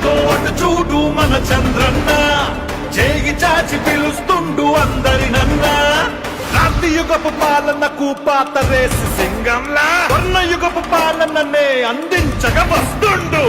ఇదిగో అటు చూడు మన చంద్రన్న. చేయి చాచి పిలుస్తుండు అందరినన్నా క్రాంతి యుగపు పాలనకు పాత రేసి సింగంలా. వర్ణ యుగపు పాలననే అందించగా వస్తుండు.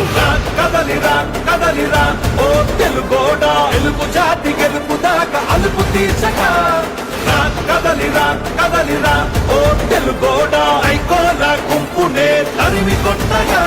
కదలిరా కదలిరా ఓ తెలుగోడా తెలుగు జాతి గెలుపు దాకా అలుపు తీర్చగా. కదలిరా కదలిరా ఓ తెలుగోడా ఐకోల గుంపునే తరిమి కొట్టగా.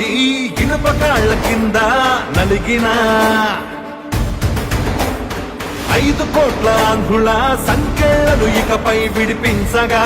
ఈ ఇనుప కాళ్ళ కింద నలిగిన ఐదు కోట్ల ఆంధ్రుల సంఖ్యలు ఇకపై విడిపించగా.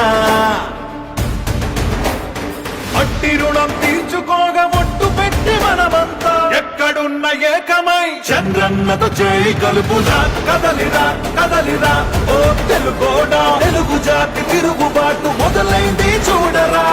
మట్టి రుణం తీర్చుకోగబట్టి పెట్టి మనమంతా. ఎక్కడున్న ఏకమై చంద్రన్నతో చేయి కలుపుదా కదలిరా కదలిరా ఓ తెలుగోడా తెలుగు జాతి తిరుగుబాటు మొదలైంది చూడరా.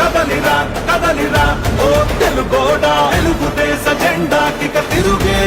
కదలిరా కదలిరా ఓ తెలుగోడా తెలుగుదేశ జెండాకి తిరుగే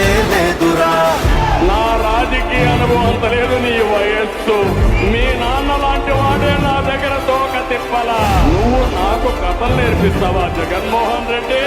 కథలు నేర్పిస్తావా జగన్మోహన్ రెడ్డి?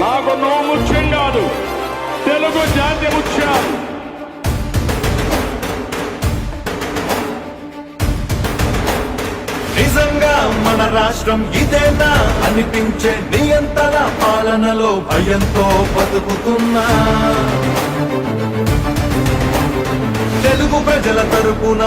నాకు నువ్వు ముఖ్యం కాదు. తెలుగు జాతి ముఖ్యం నిజంగా మన రాష్ట్రం ఇదేనా? అనిపించే నియంత్రణ పాలనలో భయంతో బతుకుతున్నా. తెలుగు ప్రజల తరపున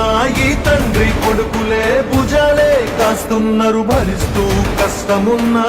ఈ తండ్రి కొడుకులే భుజాలే కాస్తున్నారు భరిస్తూ కష్టమున్నా.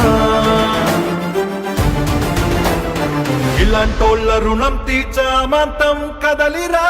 ఇలాంటోళ్ళ రుణం తీర్చామంతం కదలిరా కదలిరా.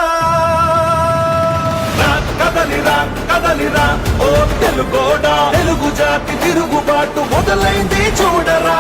జాతిరా ఓ తెలుగోడా తెలుగు జాతి తిరుగుబాటు మొదలైంది చూడరా.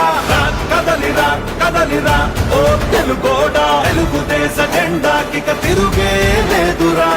కదలిరా కదలిరా ఓ తెలుగోడా తెలుగుదేశ జెండాకి తిరుగే లేదురా.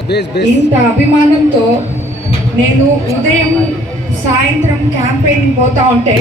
ఇంత అభిమానంతో నేను ఉదయం సాయంత్రం క్యాంపెయిన్ పోతా ఉంటే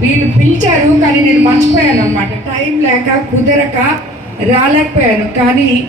వీళ్ళు పిలిచారు కానీ నేను మర్చిపోయాను అనమాట టైం లేక కుదరక రాలేకపోయాను. కానీ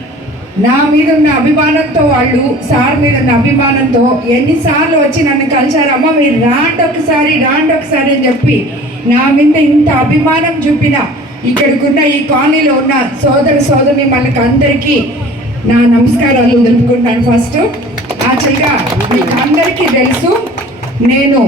నా మీద ఉన్న అభిమానంతో వాళ్ళు సార్ మీద ఉన్న అభిమానంతో ఎన్నిసార్లు వచ్చి నన్ను కలిశారు అమ్మ మీరు రాండి ఒకసారి రాండి ఒకసారి అని చెప్పి నా మీద ఇంత అభిమానం చూపిన ఇక్కడికున్న ఈ కాలనీలో ఉన్న సోదర సోదరి మనకు అందరికీ నా నమస్కారాలు తెలుపుకుంటాను ఫస్ట్. యాక్చువల్గా మీకు అందరికీ తెలుసు నేను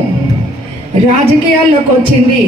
రాజకీయాల్లోకి వచ్చింది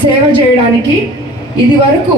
సేవ చేయడానికి. ఇది వరకు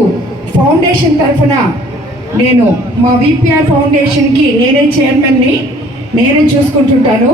ఫౌండేషన్ తరఫున నేను మా విపిఆర్ ఫౌండేషన్కి నేనే చైర్మన్ని నేనే చూసుకుంటుంటాను.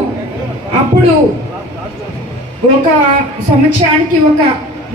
అప్పుడు ఒక సంవత్సరానికి ఒక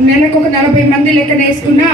నెలకు ఒక నలభై మంది లెక్కన వేసుకున్నా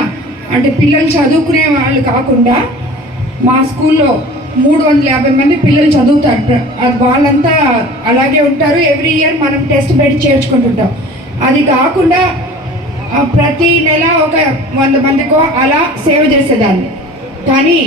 అంటే పిల్లలు చదువుకునే వాళ్ళు కాకుండా మా స్కూల్లో మూడు వందల యాభై మంది పిల్లలు చదువుతారు. అది వాళ్ళంతా అలాగే ఉంటారు. ఎవ్రీ ఇయర్ మనం టెస్ట్ పెట్టి చేర్చుకుంటుంటాం. అది కాకుండా ప్రతి నెల ఒక వంద మందికో అలా సేవ చేసేదాన్ని. కానీ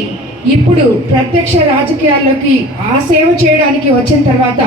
ఇప్పుడు ప్రత్యక్ష రాజకీయాల్లోకి ఆ సేవ చేయడానికి వచ్చిన తర్వాత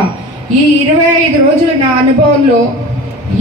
ఈ ఇరవై ఐదు రోజుల నా అనుభవంలో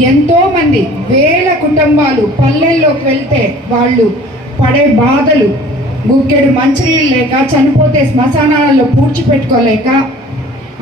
ఎంతోమంది వేల కుటుంబాలు పల్లెల్లోకి వెళ్తే వాళ్ళు పడే బాధలు గుక్కెడు మంచినీళ్ళు లేక చనిపోతే శ్మశానాలలో పూడ్చిపెట్టుకోలేక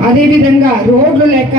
అదేవిధంగా రోడ్లు లేక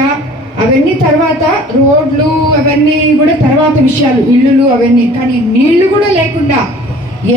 అవన్నీ తర్వాత రోడ్లు అవన్నీ కూడా తర్వాత విషయాలు ఇల్లులు అవన్నీ కానీ నీళ్ళు కూడా లేకుండా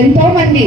ఎంతోమంది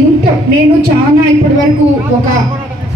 ఇంత నేను చాలా ఇప్పటి వరకు ఒక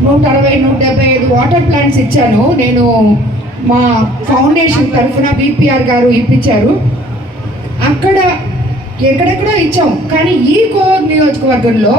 నూట అరవై నూట డెబ్బై ఐదు వాటర్ ప్లాంట్స్ ఇచ్చాను. నేను మా ఫౌండేషన్ తరఫున బీపీఆర్ గారు ఇప్పించారు. అక్కడ ఎక్కడెక్కడో ఇచ్చాం. కానీ ఈ కోర్ నియోజకవర్గంలో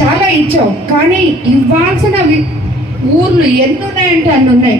చాలా ఇచ్చాం. కానీ ఇవ్వాల్సిన ఊర్లు ఎన్ని ఉన్నాయంటే అన్ని ఉన్నాయి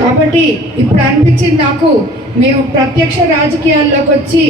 కాబట్టి ఇప్పుడు అనిపించింది నాకు మేము ప్రత్యక్ష రాజకీయాల్లోకి వచ్చి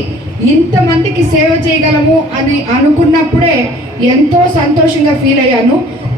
ఇంతమందికి సేవ చేయగలము అని అనుకున్నప్పుడే ఎంతో సంతోషంగా ఫీల్ అయ్యాను.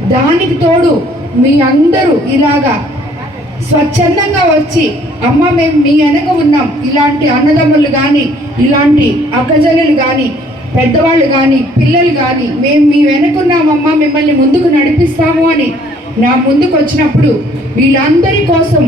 దానికి తోడు మీ అందరూ ఇలాగా స్వచ్ఛందంగా వచ్చి అమ్మ మేము మీ వెనక ఉన్నాం. ఇలాంటి అన్నదమ్ములు కానీ ఇలాంటి అక్కజనులు కానీ పెద్దవాళ్ళు కానీ పిల్లలు కానీ మేము మీ వెనకున్నామమ్మా మిమ్మల్ని ముందుకు నడిపిస్తాము అని నా ముందుకు వచ్చినప్పుడు వీళ్ళందరి కోసం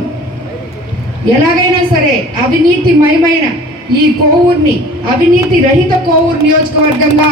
ఎలాగైనా సరే అవినీతి మయమైన ఈ కోవూర్ని అవినీతి రహిత కోవూరు నియోజకవర్గంగా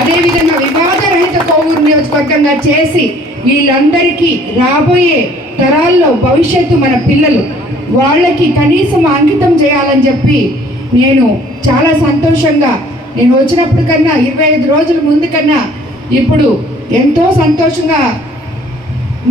అదేవిధంగా వివాద రహిత కోవూరు నియోజకవర్గంగా చేసి వీళ్ళందరికీ రాబోయే తరాల్లో భవిష్యత్తు మన పిల్లలు వాళ్ళకి కనీసం అంకితం చేయాలని చెప్పి నేను చాలా సంతోషంగా నేను వచ్చినప్పుడు కన్నా ఇరవై ఐదు రోజుల ముందు కన్నా ఇప్పుడు ఎంతో సంతోషంగా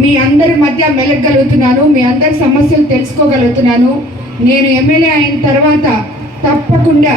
మీ అందరి మధ్య మెలగలుగుతున్నాను మీ అందరి సమస్యలు తెలుసుకోగలుగుతున్నాను. నేను ఎమ్మెల్యే అయిన తర్వాత తప్పకుండా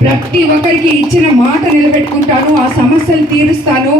ప్రతి ఒక్కరికి ఇచ్చిన మాట నిలబెట్టుకుంటాను ఆ సమస్యలు తీరుస్తాను.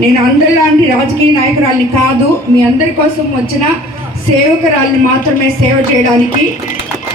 నేను అందరిలాంటి రాజకీయ నాయకురాల్ని కాదు మీ అందరి కోసం వచ్చిన సేవకురాల్ని మాత్రమే సేవ చేయడానికి.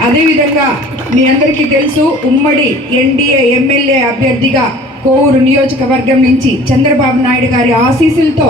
అదేవిధంగా మీ అందరికీ తెలుసు ఉమ్మడి ఎన్డీఏ ఎమ్మెల్యే అభ్యర్థిగా కోవూరు నియోజకవర్గం నుంచి చంద్రబాబు నాయుడు గారి ఆశీస్సులతో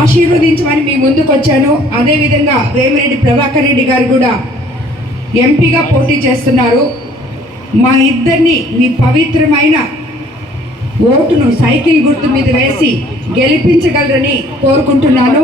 ఆశీర్వదించమని మీ ముందుకు వచ్చాను. అదేవిధంగా వేమిరెడ్డి ప్రభాకర్ రెడ్డి గారు కూడా ఎంపీగా పోటీ చేస్తున్నారు. మా ఇద్దరిని మీ పవిత్రమైన ఓటును సైకిల్ గుర్తు మీద వేసి గెలిపించగలరని కోరుకుంటున్నాను.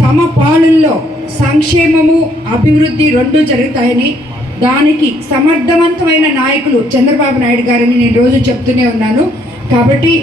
సమపాలనలో సంక్షేమము అభివృద్ధి రెండు జరుగుతాయని దానికి సమర్థవంతమైన నాయకులు చంద్రబాబు నాయుడు గారని నేను రోజు చెప్తూనే ఉన్నాను. కాబట్టి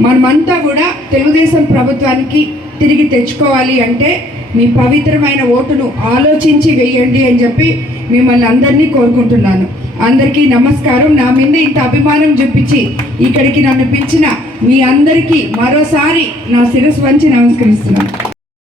మనమంతా కూడా తెలుగుదేశం ప్రభుత్వానికి తిరిగి తెచ్చుకోవాలి అంటే మీ పవిత్రమైన ఓటును ఆలోచించి వేయండి అని చెప్పి మిమ్మల్ని అందరినీ కోరుకుంటున్నాను. అందరికీ నమస్కారం. నా మీద ఇంత అభిమానం చూపించి ఇక్కడికి నన్ను పిలిచిన మీ అందరికీ మరోసారి నా శిరస్సు వంచి నమస్కరిస్తున్నాను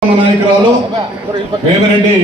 నాయకురాలు వేమిరెడ్డి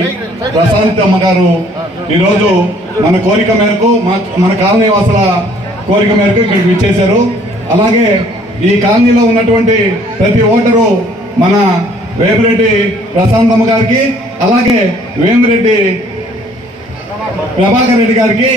ప్రశాంతమ్మ గారు ఈరోజు మన కోరిక మేరకు మా మన కాలనీ వాసుల కోరిక మేరకు ఇక్కడికి విచ్చేశారు. అలాగే ఈ కాలనీలో ఉన్నటువంటి ప్రతి ఓటరు మన వేమిరెడ్డి ప్రశాంతమ్మ గారికి అలాగే వేమిరెడ్డి ప్రభాకర్ రెడ్డి గారికి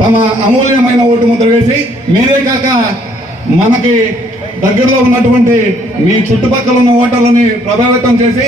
తమ అమూల్యమైన ఓటు ముద్ర వేసి మీరే కాక మనకి దగ్గరలో ఉన్నటువంటి మీ చుట్టుపక్కల ఉన్న ఓటర్లని ప్రభావితం చేసి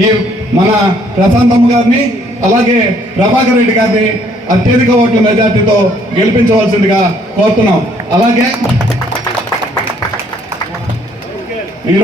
ఈ మన ప్రశాంతమ్మ గారిని అలాగే ప్రభాకర్ రెడ్డి గారిని అత్యధిక ఓట్ల మెజార్టీతో గెలిపించవలసిందిగా కోరుతున్నాం. అలాగే ఈ-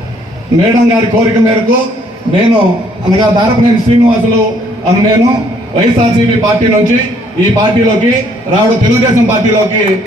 మేడం గారి కోరిక మేరకు నేను అనగా దారపనేని శ్రీనివాసులు అను నేను. వైఎస్ఆర్సీపీ పార్టీ నుంచి ఈ పార్టీలోకి రావడం తెలుగుదేశం పార్టీలోకి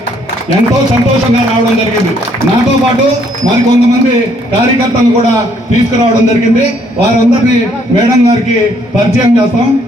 ఎంతో సంతోషంగా రావడం జరిగింది. నాతో పాటు మరి కొంతమంది కార్యకర్తలను కూడా తీసుకురావడం జరిగింది. వారందరినీ మేడం గారికి పరిచయం చేస్తాం.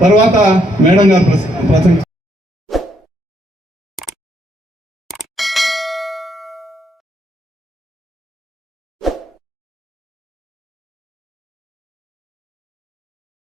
తర్వాత మేడం గారు ప్రస-